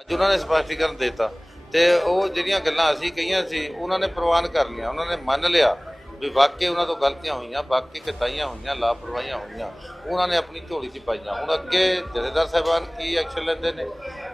ਅੱਜ ਉਹਨਾਂ ਨੇ ਸਪਸ਼ਟੀਕਰਨ ਦਿੱਤਾ ਤੇ ਉਹ ਜਿਹੜੀਆਂ ਗੱਲਾਂ ਅਸੀਂ ਕਹੀਆਂ ਸੀ, ਉਹਨਾਂ ਨੇ ਪ੍ਰਵਾਨ ਕਰ ਲਿਆ ਉਹਨਾਂ ਨੇ ਮੰਨ ਲਿਆ ਵੀ ਵਾਕਈ ਉਹਨਾਂ ਤੋਂ ਗਲਤੀਆਂ ਹੋਈਆਂ, ਵਾਕਈ ਕਤਾਈਆਂ ਹੋਈਆਂ, ਲਾਪਰਵਾਹੀਆਂ ਹੋਈਆਂ, ਉਹਨਾਂ ਨੇ ਆਪਣੀ ਝੋਲੀ 'ਚ ਪਾਈਆਂ। ਹੁਣ ਅੱਗੇ ਜਥੇਦਾਰ ਸਾਹਿਬਾਨ ਕੀ ਐਕਸ਼ਨ ਲੈਂਦੇ ਨੇ?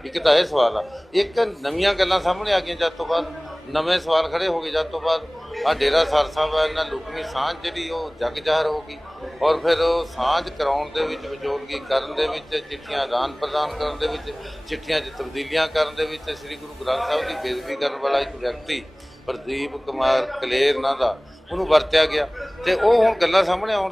ਇੱਕ ਤਾਂ ਇਹ ਸਵਾਲ ਆ, ਇੱਕ ਨਵੀਆਂ ਗੱਲਾਂ ਸਾਹਮਣੇ ਆ ਗਈਆਂ ਜਦ ਤੋਂ ਬਾਅਦ, ਨਵੇਂ ਸਵਾਲ ਖੜੇ ਹੋ ਗਏ ਜਦ ਤੋਂ ਬਾਅਦ ਆ ਡੇਰਾ ਸਰ ਸਾਹਿਬ ਇਹਨਾਂ ਲੁਕਵੀਂ ਸਾਂਝ ਜਿਹੜੀ ਉਹ ਜਗ ਜ਼ਾਹਰ ਹੋ ਗਈ। ਔਰ ਫਿਰ ਉਹ ਸਾਂਝ ਕਰਾਉਣ ਦੇ ਵਿੱਚ ਵਿਚੋਲਗੀ ਕਰਨ ਦੇ ਵਿੱਚ, ਚਿੱਠੀਆਂ ਆਦਾਨ ਪ੍ਰਦਾਨ ਕਰਨ ਦੇ ਵਿੱਚ, ਚਿੱਠੀਆਂ 'ਚ ਤਬਦੀਲੀਆਂ ਕਰਨ ਦੇ ਵਿੱਚ, ਸ੍ਰੀ ਗੁਰੂ ਗ੍ਰੰਥ ਸਾਹਿਬ ਦੀ ਬੇਦਬੀ ਕਰਨ ਵਾਲਾ ਇੱਕ ਵਿਅਕਤੀ ਪ੍ਰਦੀਪ ਕੁਮਾਰ ਕਲੇਰ ਨਾਂ ਦਾ, ਉਹਨੂੰ ਵਰਤਿਆ ਗਿਆ। ਤੇ ਉਹ ਹੁਣ ਗੱਲਾਂ ਸਾਹਮਣੇ ਆਉਣ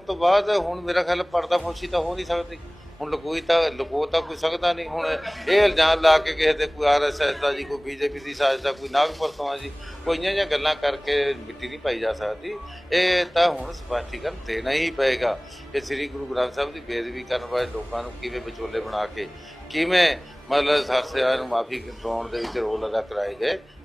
ਤੋਂ ਬਾਅਦ ਹੁਣ ਮੇਰਾ ਖਿਆਲ ਪਰਦਾ ਫੋਸ਼ੀ ਤਾਂ ਹੋ ਨਹੀਂ ਸਕਦੀ। ਹੁਣ ਲਕੋਈ ਤਾਂ, ਲਕੋ ਤਾਂ ਕੋਈ ਸਕਦਾ ਨਹੀਂ। ਹੁਣ ਇਹ ਇਲਜ਼ਾਮ ਲਾ ਕੇ ਕਿਸੇ ਤੇ ਕੋਈ ਆਰਐਸਐਸ ਦਾ ਜੀ, ਕੋਈ ਬੀਜੇਪੀ ਦੀ ਸਾਜ਼ਿਸ਼ ਦਾ, ਕੋਈ ਨਾਗਪੁਰ ਤੋਂ ਆ ਜੀ ਕੋਈ ਇੰਨੀਆਂ ਜਿਹੀਆਂ ਗੱਲਾਂ ਕਰਕੇ ਮਿੱਟੀ ਨਹੀਂ ਪਾਈ ਜਾ ਸਕਦੀ। ਇਹ ਤਾਂ ਹੁਣ ਸਪਸ਼ਟੀਕਰਨ ਦੇਣਾ ਹੀ ਪਏਗਾ। ਕਿ ਸ੍ਰੀ ਗੁਰੂ ਗ੍ਰੰਥ ਸਾਹਿਬ ਦੀ ਬੇਦਬੀ ਕਰਨ ਵਾਲੇ ਲੋਕਾਂ ਨੂੰ ਕਿਵੇਂ ਵਿਚੋਲੇ ਬਣਾ ਕੇ, ਕਿਵੇਂ ਮਤਲਬ ਸਰਸਿਆਂ ਨੂੰ ਮਾਫੀ ਦਿਵਾਉਣ ਦੇ ਵਿੱਚ ਰੋਲ ਅਦਾ ਕਰਾਏ ਗਏ।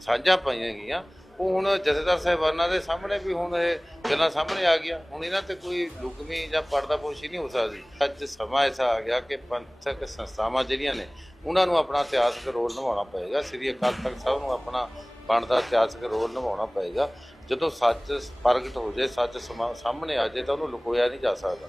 ਸਾਂਝਾਂ ਪਾਈਆਂ ਗਈਆਂ। ਉਹ ਹੁਣ ਜਥੇਦਾਰ ਸਾਹਿਬਾਨਾਂ ਦੇ ਸਾਹਮਣੇ ਵੀ ਹੁਣ ਇਹ ਗੱਲਾਂ ਸਾਹਮਣੇ ਆ ਗਿਆ ਹੁਣ ਇਹਨਾਂ ਤੇ ਕੋਈ ਲੁਕਮੀ ਜਾਂ ਪਰਦਾਪੋਸ਼ੀ ਨਹੀਂ ਹੋ ਸਕਦੀ। ਅੱਜ ਸਮਾਂ ਐਸਾ ਆ ਗਿਆ ਕਿ ਪੰਥਕ ਸੰਸਥਾਵਾਂ ਜਿਹੜੀਆਂ ਨੇ ਉਹਨਾਂ ਨੂੰ ਆਪਣਾ ਇਤਿਹਾਸਕ ਰੋਲ ਨਿਭਾਉਣਾ ਪਏਗਾ। ਸ੍ਰੀ ਅਕਾਲ ਤਖਤ ਸਾਹਿਬ ਨੂੰ ਆਪਣਾ ਬਣਦਾ ਇਤਿਹਾਸਕ ਰੋਲ ਨਿਭਾਉਣਾ ਪਏਗਾ। ਜਦੋਂ ਸੱਚ ਪ੍ਰਗਟ ਹੋ ਜਾਏ ਸੱਚ ਸਮਾ- ਸਾਹਮਣੇ ਆ ਜਾਏ ਤਾਂ ਉਹਨੂੰ ਲੁਕੋਇਆ ਨਹੀਂ ਜਾ ਸਕਦਾ।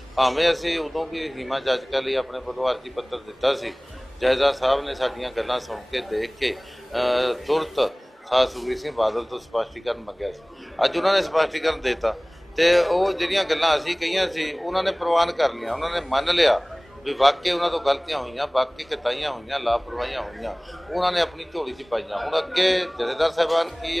ਭਾਵੇਂ ਅਸੀਂ ਉਦੋਂ ਵੀ ਹੀਮਾ ਜਾਚਕਾ ਲਈ ਆਪਣੇ ਵੱਲੋਂ ਅਰਜੀ ਪੱਤਰ ਦਿੱਤਾ ਸੀ ਜੈਦਾ ਸਾਹਿਬ ਨੇ ਸਾਡੀਆਂ ਗੱਲਾਂ ਸੁਣ ਕੇ ਦੇਖ ਕੇ ਅ, ਤੁਰਤ ਸਾਧ ਸੁਖਬੀਰ ਸਿੰਘ ਬਾਦਲ ਤੋਂ ਸਪਸ਼ਟੀਕਰਨ ਮੰਗਿਆ ਸੀ। ਅੱਜ ਉਹਨਾਂ ਨੇ ਸਪਸ਼ਟੀਕਰਨ ਦਿੱਤਾ ਤੇ ਉਹ ਜਿਹੜੀਆਂ ਗੱਲਾਂ ਅਸੀਂ ਕਹੀਆਂ ਸੀ, ਉਹਨਾਂ ਨੇ ਪ੍ਰਵਾਨ ਕਰ ਲਿਆ ਉਹਨਾਂ ਨੇ ਮੰਨ ਲਿਆ ਵੀ ਵਾਕਈ ਉਹਨਾਂ ਤੋਂ ਗਲਤੀਆਂ ਹੋਈਆਂ, ਵਾਕਈ ਕਿਤਾਈਆਂ ਹੋਈਆਂ, ਲਾਪਰਵਾਹੀਆਂ ਹੋਈਆਂ, ਉਹਨਾਂ ਨੇ ਆਪਣੀ ਝੋਲੀ 'ਚ ਪਾਈਆਂ। ਹੁਣ ਅੱਗੇ ਜਥੇਦਾਰ ਸਾਹਿਬਾਨ ਕੀ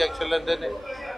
ਐਕਸ਼ਨ ਲੈਂਦੇ ਨੇ?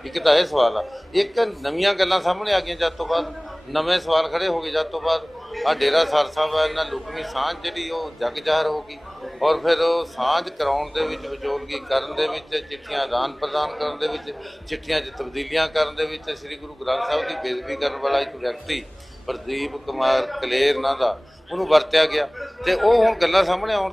ਇੱਕ ਤਾਂ ਇਹ ਸਵਾਲ ਆ, ਇੱਕ ਨਵੀਆਂ ਗੱਲਾਂ ਸਾਹਮਣੇ ਆ ਗਈਆਂ ਜਦ ਤੋਂ ਬਾਅਦ। ਨਵੇਂ ਸਵਾਲ ਖੜੇ ਹੋ ਗਏ, ਜਦ ਤੋਂ ਬਾਅਦ ਆ ਡੇਰਾ ਸਰ ਸਾਹਿਬ ਇਹਨਾਂ ਲੁਕਵੀਂ ਸਾਂਝ ਜਿਹੜੀ ਉਹ ਜਗ ਜ਼ਾਹਰ ਹੋ ਗਈ। ਔਰ ਫਿਰ ਉਹ ਸਾਂਝ ਕਰਾਉਣ ਦੇ ਵਿੱਚ ਵਿਚੋਲਗੀ ਕਰਨ ਦੇ ਵਿੱਚ, ਚਿੱਠੀਆਂ ਆਦਾਨ ਪ੍ਰਦਾਨ ਕਰਨ ਦੇ ਵਿੱਚ, ਚਿੱਠੀਆਂ 'ਚ ਤਬਦੀਲੀਆਂ ਕਰਨ ਦੇ ਵਿੱਚ, ਸ੍ਰੀ ਗੁਰੂ ਗ੍ਰੰਥ ਸਾਹਿਬ ਦੀ ਬੇਦਬੀ ਕਰਨ ਵਾਲਾ ਇੱਕ ਵਿਅਕਤੀ ਪ੍ਰਦੀਪ ਕੁਮਾਰ ਕਲੇਰ ਨਾਂ ਦਾ, ਉਹਨੂੰ ਵਰਤਿਆ ਗਿਆ। ਤੇ ਉਹ ਹੁਣ ਗੱਲਾਂ ਸਾਹਮਣੇ ਆਉਣ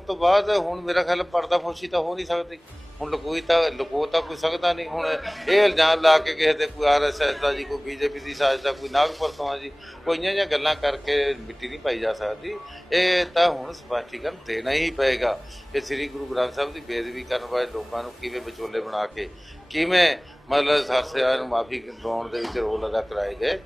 ਤੋਂ ਬਾਅਦ ਹੁਣ ਮੇਰਾ ਖਿਆਲ ਪਰਦਾ ਫੋਸ਼ੀ ਤਾਂ ਹੋ ਨਹੀਂ ਸਕਦੀ। ਹੁਣ ਲਕੋਈ ਤਾਂ, ਲਕੋ ਤਾਂ ਕੋਈ ਸਕਦਾ ਨਹੀਂ। ਹੁਣ ਇਹ ਇਲਜ਼ਾਮ ਲਾ ਕੇ ਕਿਸੇ ਤੇ ਕੋਈ ਆਰਐਸਐਸ ਦਾ ਜੀ, ਕੋਈ ਬੀਜੇਪੀ ਦੀ ਸਾਜ਼ਿਸ਼ ਦਾ, ਕੋਈ ਨਾਗਪੁਰ ਤੋਂ ਆ ਜੀ, ਕੋਈ ਇੰਨੀਆਂ ਜਿਹੀਆਂ ਗੱਲਾਂ ਕਰਕੇ ਮਿੱਟੀ ਨਹੀਂ ਪਾਈ ਜਾ ਸਕਦੀ। ਇਹ ਤਾਂ ਹੁਣ ਸਪਸ਼ਟੀਕਰਨ ਦੇਣਾ ਹੀ ਪਏਗਾ। ਕਿ ਸ੍ਰੀ ਗੁਰੂ ਗ੍ਰੰਥ ਸਾਹਿਬ ਦੀ ਬੇਦਬੀ ਕਰਨ ਵਾਲੇ ਲੋਕਾਂ ਨੂੰ ਕਿਵੇਂ ਵਿਚੋਲੇ ਬਣਾ ਕੇ, ਕਿਵੇਂ ਮਤਲਬ ਸਰਸਿਆਂ ਨੂੰ ਮਾਫੀ ਦਿਵਾਉਣ ਦੇ ਵਿੱਚ ਰੋਲ ਅਦਾ ਕਰਾਏ ਗਏ।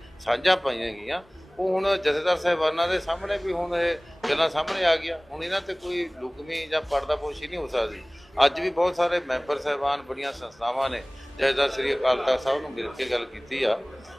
ਸਾਂਝਾਂ ਪਾਈਆਂ ਗਈਆਂ। ਉਹ ਹੁਣ ਜਥੇਦਾਰ ਸਾਹਿਬਾਨਾਂ ਦੇ ਸਾਹਮਣੇ ਵੀ ਹੁਣ ਇਹ ਗੱਲਾਂ ਸਾਹਮਣੇ ਆ ਗਿਆ ਹੁਣ ਇਹਨਾਂ ਤੇ ਕੋਈ ਲੁਕਮੀ ਜਾਂ ਪਰਦਾਪੋਸ਼ੀ ਨਹੀਂ ਹੋ ਸਕਦੀ। ਅੱਜ ਵੀ ਬਹੁਤ ਸਾਰੇ ਮੈਂਬਰ ਸਾਹਿਬਾਨ ਬੜੀਆਂ ਸੰਸਥਾਵਾਂ ਨੇ ਜਥੇਦਾਰ ਸ੍ਰੀ ਅਕਾਲ ਤਖਤ ਸਾਹਿਬ ਨੂੰ ਮਿਲ ਕੇ ਗੱਲ ਕੀਤੀ ਆ।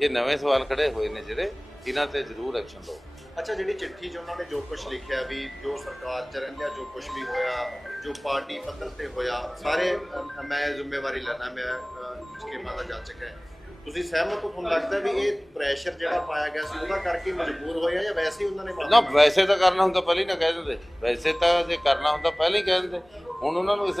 ਇਹ ਨਵੇਂ ਸਵਾਲ ਖੜੇ ਹੋਏ ਨੇ ਜਿਹੜੇ ਇਹਨਾਂ ਤੇ ਜ਼ਰੂਰ ਐਕਸ਼ਨ ਲਓ। ਅੱਛਾ ਜਿਹੜੀ ਚਿੱਠੀ 'ਚ ਉਹਨਾਂ ਨੇ ਜੋ ਕੁਝ ਲਿਖਿਆ ਵੀ ਜੋ ਸਰਕਾਰ 'ਚ ਰਹਿੰਦਿਆਂ ਜੋ ਕੁਝ ਵੀ ਹੋਇਆ ਜੋ ਪਾਰਟੀ ਪੱਧਰ ਤੇ ਹੋਇਆ ਸਾਰੇ ਮੈਂ ਜ਼ਿੰਮੇਵਾਰੀ ਲੈਣਾ ਮੈਂ ਅ, ਸਕੀਮਾਂ ਦਾ ਜਾਚਕ ਹੈ। ਤੁਸੀਂ ਸਹਿਮਤ ਹੋ? ਤੁਹਾਨੂੰ ਲੱਗਦਾ ਵੀ ਇਹ ਪ੍ਰੈਸ਼ਰ ਜਿਹੜਾ ਪਾਇਆ ਗਿਆ ਸੀ ਉਹਦਾ ਕਰਕੇ ਮਜਬੂਰ ਹੋਏ ਆ ਜਾਂ ਵੈਸੇ ਹੀ ਉਹਨਾਂ ਨੇ ਨਾ ਵੈਸੇ ਤਾਂ ਕਰਨਾ ਹੁੰਦਾ ਪਹਿਲਾਂ ਹੀ ਨਾ ਕਹਿ ਦਿੰਦੇ। ਵੈਸੇ ਤਾਂ ਜੇ ਕਰਨਾ ਹੁੰਦਾ ਪਹਿਲਾਂ ਹੀ ਕਹਿ ਦਿੰਦੇ। ਹੁਣ ਉਹਨਾਂ ਨੂੰ ਇਸ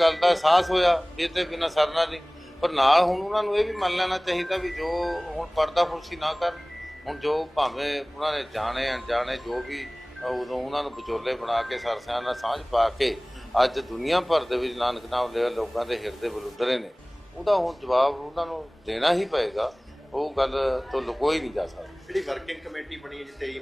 ਗੱਲ ਦਾ ਅਹਿਸਾਸ ਹੋਇਆ ਵੀ ਇਹ ਤੇ ਬਿਨਾਂ ਸਰਨਾ ਨਹੀਂ ਪਰ ਨਾਲ ਹੁਣ ਉਹਨਾਂ ਨੂੰ ਇਹ ਵੀ ਮੰਨ ਲੈਣਾ ਚਾਹੀਦਾ ਵੀ ਜੋ ਹੁਣ ਪਰਦਾ ਫੁਰਸੀ ਨਾ ਕਰਨ ਹੁਣ ਜੋ ਭਾਵੇਂ ਉਹਨਾਂ ਨੇ ਜਾਣੇ ਅਣਜਾਣੇ ਜੋ ਵੀ ਉਦੋਂ ਉਹਨਾਂ ਨੂੰ ਵਿਚੋਲੇ ਬਣਾ ਕੇ ਸਰਸਿਆਂ ਨਾਲ ਸਾਂਝ ਪਾ ਕੇ ਅੱਜ ਦੁਨੀਆ ਭਰ ਦੇ ਵਿੱਚ ਨਾਨਕ ਨਾਮ ਲੈ ਲੋਕਾਂ ਦੇ ਹਿਰਦੇ ਬਲੁੰਦਰੇ ਨੇ। ਉਹਦਾ ਹੁਣ ਜਵਾਬ ਉਹਨਾਂ ਨੂੰ ਦੇਣਾ ਹੀ ਪਏਗਾ ਉਹ ਗੱਲ ਤੋਂ ਲੁਕੋਈ ਨਹੀਂ ਜਾ ਸਕਦਾ। ਜਿਹੜੀ ਵਰਕਿੰਗ ਕਮੇਟੀ ਬਣੀ ਹੈ ਜੀ 23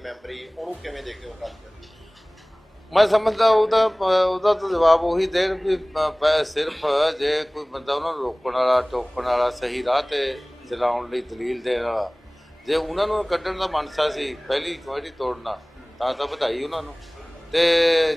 ਮੈਂਬਰੀ ਉਹਨੂੰ ਕਿਵੇਂ ਦੇਖਦੇ ਹੋ ਕੱਲ੍ਹ ਮੈਂ ਸਮਝਦਾ ਉਹਦਾ ਉਹਦਾ ਤਾਂ ਜਵਾਬ ਉਹੀ ਦੇਣ ਵੀ ਸਿਰਫ ਜੇ ਕੋਈ ਬੰਦਾ ਉਹਨਾਂ ਨੂੰ ਰੋਕਣ ਵਾਲਾ ਟੋਕਣ ਵਾਲਾ ਸਹੀ ਰਾਹ ਤੇ ਚਲਾਉਣ ਲਈ ਦਲੀਲ ਦੇਣ ਵਾਲਾ ਜੇ ਉਹਨਾਂ ਨੂੰ ਕੱਢਣ ਦਾ ਮਨਸਾ ਸੀ ਪਹਿਲੀ ਕਮੇਟੀ ਤੋੜਨਾ ਤਾਂ ਤਾਂ ਵਧਾਈ ਉਹਨਾਂ ਨੂੰ। ਤੇ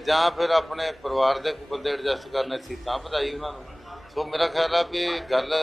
ਜਾਂ ਫਿਰ ਆਪਣੇ ਪਰਿਵਾਰ ਦੇ ਕੋਈ ਬੰਦੇ ਐਡਜਸਟ ਕਰਨੇ ਸੀ ਤਾਂ ਵਧਾਈ ਉਹਨਾਂ ਨੂੰ। ਸੋ ਮੇਰਾ ਖਿਆਲ ਆ ਵੀ ਗੱਲ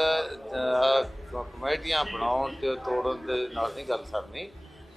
ਕਮੇਟੀਆਂ ਬਣਾਉਣ ਤੇ ਤੋੜਨ ਦੇ ਨਾਲ ਨਹੀਂ ਗੱਲ ਸਰਨੀ।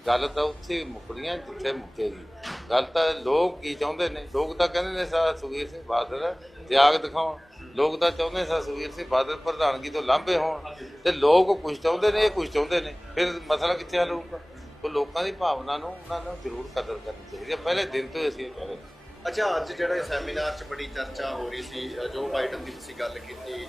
ਗੱਲ ਤਾਂ ਉੱਥੇ ਮੁੱਕਣੀ ਹੈ ਜਿੱਥੇ ਮੁੱਕੇਗੀ। ਗੱਲ ਤਾਂ ਲੋਕ ਕੀ ਚਾਹੁੰਦੇ ਨੇ? ਲੋਕ ਤਾਂ ਕਹਿੰਦੇ ਨੇ ਸਾ ਸੁਖਬੀਰ ਸਿੰਘ ਬਾਦਲ ਤਿਆਗ ਦਿਖਾਉਣ। ਲੋਕ ਤਾਂ ਚਾਹੁੰਦੇ ਸਾ ਸੁਖਬੀਰ ਸਿੰਘ ਬਾਦਲ ਪ੍ਰਧਾਨਗੀ ਤੋਂ ਲਾਂਭੇ ਹੋਣ। ਤੇ ਲੋਕ ਕੁਝ ਚਾਹੁੰਦੇ ਨੇ, ਇਹ ਕੁਝ ਚਾਹੁੰਦੇ ਨੇ। ਫਿਰ ਮਸਲਾ ਕਿੱਥੇ ਹੱਲ ਹੋਊਗਾ? ਉਹ ਲੋਕਾਂ ਦੀ ਭਾਵਨਾ ਨੂੰ ਉਹਨਾਂ ਨੂੰ ਜ਼ਰੂਰ ਕਦਰ ਕਰਨੀ ਚਾਹੀਦੀ ਹੈ। ਪਹਿਲੇ ਦਿਨ ਤੋਂ ਹੀ ਅਸੀਂ ਇਹ ਕਹਿ ਰਹੇ ਹਾਂ। ਅੱਛਾ, ਅੱਜ ਜਿਹੜਾ ਸੈਮੀਨਾਰ 'ਚ ਬੜੀ ਚਰਚਾ ਹੋ ਰਹੀ ਸੀ ਜੋ ਬਾਈਡਨ ਦੀ ਤੁਸੀਂ ਗੱਲ ਕੀਤੀ,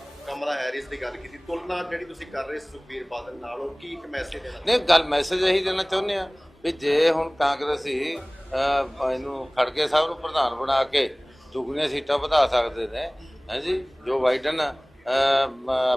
ਕਮਲਾ ਹੈਰਿਸ ਦੀ ਗੱਲ ਕੀਤੀ, ਤੁਲਨਾ ਜਿਹੜੀ ਤੁਸੀਂ ਕਰ ਰਹੇ ਸੁਖਬੀਰ ਬਾਦਲ ਨਾਲ, ਉਹ ਕੀ ਇੱਕ ਮੈਸੇਜ ਦੇਣਾ ਨਹੀਂ, ਗੱਲ ਮੈਸੇਜ ਇਹੀ ਦੇਣਾ ਚਾਹੁੰਦੇ ਆ ਵੀ ਜੇ ਹੁਣ ਕਾਂਗਰਸੀ ਇਹਨੂੰ ਖੜਗੇ ਸਾਹਿਬ ਨੂੰ ਪ੍ਰਧਾਨ ਬਣਾ ਕੇ ਦੁਗਣੀਆਂ ਸੀਟਾਂ ਵਧਾ ਸਕਦੇ ਨੇ, ਹਾਂਜੀ, ਜੋ ਬਾਈਡਨ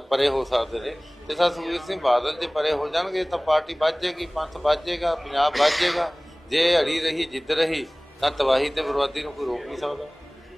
ਪਰੇ ਹੋ ਸਕਦੇ ਨੇ, ਤੇ ਸਾ ਸੁਖਬੀਰ ਸਿੰਘ ਬਾਦਲ ਜੇ ਪਰੇ ਹੋ ਜਾਣਗੇ ਤਾਂ ਪਾਰਟੀ ਵੱਧ ਜਾਏਗੀ, ਪੰਥ ਵੱਧ ਜਾਏਗਾ, ਪੰਜਾਬ ਵੱਧ ਜਾਏਗਾ, ਜੇ ਅੜੀ ਰਹੀ ਜਿੱਦ ਰਹੀ ਤਾਂ ਤਬਾਹੀ ਤੇ ਬਰਬਾਦੀ ਨੂੰ ਕੋਈ ਰੋਕ ਨਹੀਂ ਸਕਦਾ।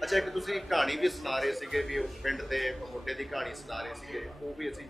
ਅੱਛਾ ਇੱਕ ਤੁਸੀਂ ਕਹਾਣੀ ਵੀ ਸੁਣਾ ਰਹੇ ਸੀਗੇ ਵੀ ਉਸ ਪਿੰਡ ਦੇ ਮੁੰਡੇ ਦੀ ਕਹਾਣੀ ਸੁਣਾ ਰਹੇ ਸੀਗੇ ਉਹ ਵੀ ਅਸੀਂ।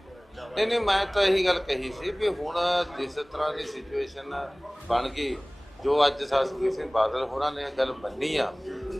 ਨਹੀਂ ਨਹੀਂ ਮੈਂ ਤਾਂ ਇਹੀ ਗੱਲ ਕਹੀ ਸੀ ਵੀ ਹੁਣ ਜਿਸ ਤਰ੍ਹਾਂ ਦੀ ਸਿਚੁਏਸ਼ਨ ਬਣ ਗਈ ਜੋ ਅੱਜ ਸਾਸਕੀ ਸਿੰਘ ਬਾਦਲ ਹੋਰਾਂ ਨੇ ਗੱਲ ਮੰਨੀ ਆ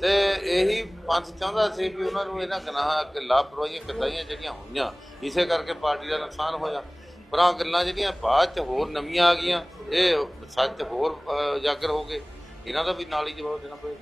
ਤੇ ਇਹੀ ਪੰਥ ਚਾਹੁੰਦਾ ਸੀ ਵੀ ਉਹਨਾਂ ਨੂੰ ਇਹਨਾਂ ਗਨਾਹਾਂ ਕਿ ਲਾਪਰਵਾਹੀਆਂ ਕਤਾਈਆਂ ਜਿਹੜੀਆਂ ਹੋਈਆਂ ਇਸੇ ਕਰਕੇ ਪਾਰਟੀ ਦਾ ਨੁਕਸਾਨ ਹੋਇਆ। ਪਰ ਆਹ ਗੱਲਾਂ ਜਿਹੜੀਆਂ ਬਾਅਦ ਚ ਹੋਰ ਨਵੀਆਂ ਆ ਗਈਆਂ ਇਹ ਸੱਚ ਹੋਰ ਅਹ, ਉਜਾਗਰ ਹੋ ਗਏ। ਇਹਨਾਂ ਦਾ ਵੀ ਨਾਲ ਹੀ ਜਵਾਬ ਦੇਣਾ ਪਏਗਾ।